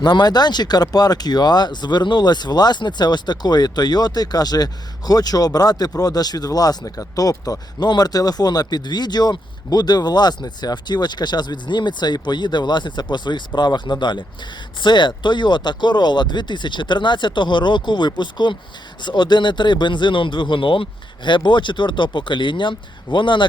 На майданчик Карпарк ЮА звернулась власниця ось такої Тойоти. Каже, хочу обрати продаж від власника. Тобто номер телефона під відео буде власниці. Автівочка зараз відзніметься і поїде власниця по своїх справах надалі. Це Toyota Corolla 2013 року випуску з 1,3 бензиновим двигуном ГБО 4 покоління. Вона на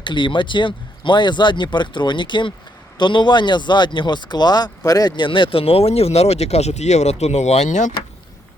кліматі, має задні парктроніки. Тонування заднього скла, переднє не тоновані, в народі кажуть євротонування.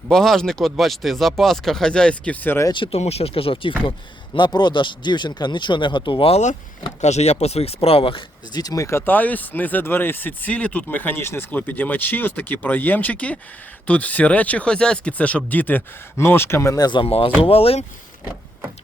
Багажник, от бачите, запаска, хазяйські всі речі, тому що я ж кажу, автівку на продаж дівчинка нічого не готувала. Каже, я по своїх справах з дітьми катаюсь, низе дверей всі цілі, тут механічні склопідіймачі, ось такі проємчики. Тут всі речі хазяйські, це щоб діти ножками не замазували.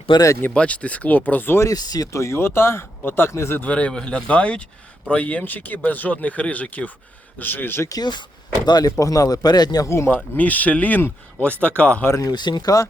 Передні, бачите, скло прозорі, всі Toyota. Отак низи дверей виглядають. Проємчики, без жодних рижиків, жижиків. Далі погнали. Передня гума Michelin, ось така гарнюсінька.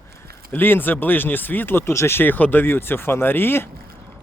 Лінзи ближнє світло, тут же ще й ходові ці фонарі.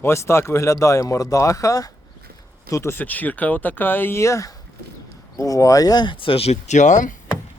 Ось так виглядає мордаха. Тут ось очірка отака є. Буває, це життя.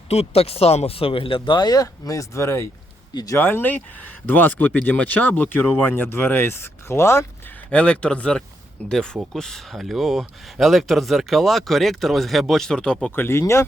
Тут так само все виглядає. Низ дверей ідеальний. Два склопідіймача, блокування дверей скла, електродзеркало. Де фокус? Алло. Електродзеркала, коректор, ось ГБО 4 покоління.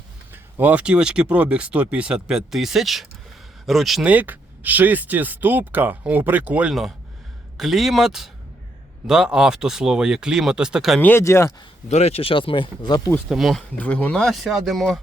У автівочки пробіг 155 тисяч. Ручник, шестиступка. О, прикольно. Клімат. Да, авто слово є клімат. Ось така медіа. До речі, зараз ми запустимо двигуна, сядемо.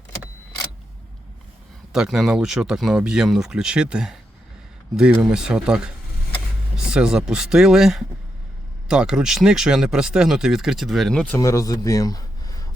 Так, не налучу, так на об'ємну включити. Дивимося, отак. Все запустили. Так, ручник, що я не пристегнутий, відкриті двері. Ну це ми розіб'ємо.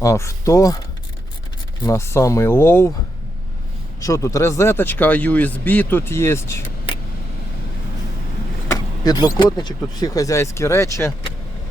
Авто. На самий лоу. Що тут? Розеточка, USB тут є. Підлокотничок, тут всі хазяйські речі.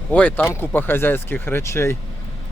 Ой, там купа хазяйських речей.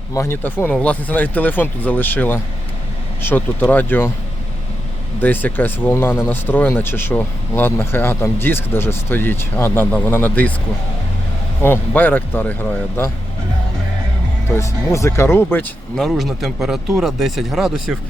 Магнітофон, О, власниця навіть телефон тут залишила. Що тут радіо? Десь якась волна не настроєна чи що. Ладно, хай а, там диск даже стоїть. А, да, да, вона на диску. О, Байрактар грає, да? Тобто музика робить, наружна температура 10 градусів.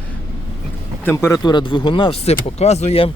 Температура двигуна все показує.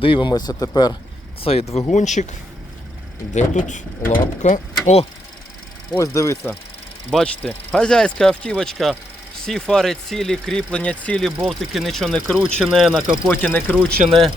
Дивимося тепер цей двигунчик. Де тут лапка? О! Ось дивіться. Бачите, хазяйська автівочка, всі фари цілі, кріплення цілі, болтики нічого не кручене, на капоті не кручене.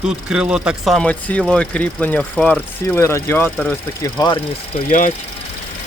Тут крило так само ціле, кріплення фар ціле, радіатори ось такі гарні стоять.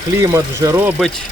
Клімат вже робить.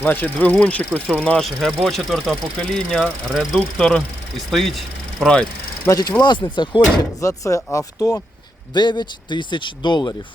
Значить, двигунчик ось у наш ГБО 4 покоління, редуктор і стоїть прайд. Значить, власниця хоче за це авто 9 тисяч доларів.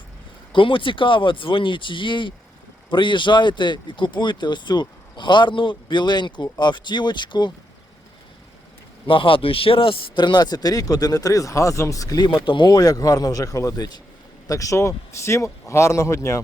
Кому цікаво, дзвоніть їй, приїжджайте і купуйте ось цю гарну біленьку автівочку. Нагадую ще раз, 13 рік, 1,3 з газом, з кліматом. О, як гарно вже холодить. Так що, всім гарного дня!